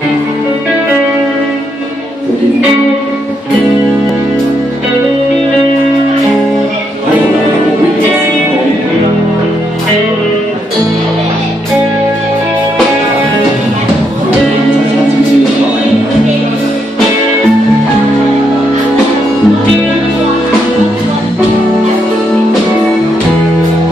Thank you.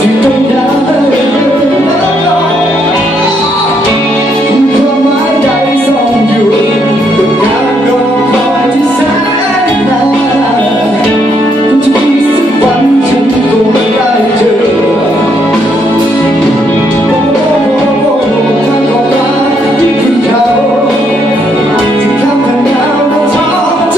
You don't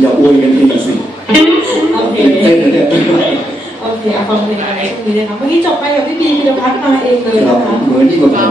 อย่าอวยกันทีสิโอเคเต้นเนี่ยโอเคอาฟังเพลงอะไรพวงนี้เลยนะเมื่อกี้จบไปกับพี่บีพิรพัฒมาเองเลยนะคะเหมือนที่กดแผ่น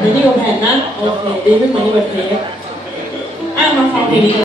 หมืนี่กดแผ่นนะโอเคดีไม่เหมือนที่กดเทปอะมาฟังเพลง